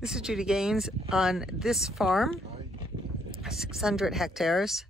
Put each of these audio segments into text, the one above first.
This is Judy Ganes on this farm, 600 hectares.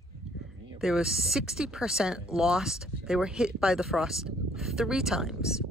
There was 60% lost. They were hit by the frost three times.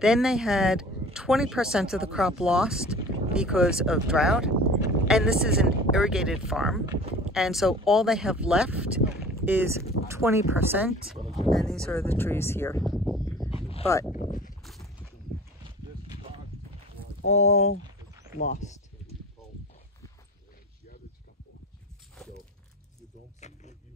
Then they had 20% of the crop lost because of drought. And this is an irrigated farm. And so all they have left is 20%. And these are the trees here. But all lost.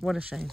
What a shame.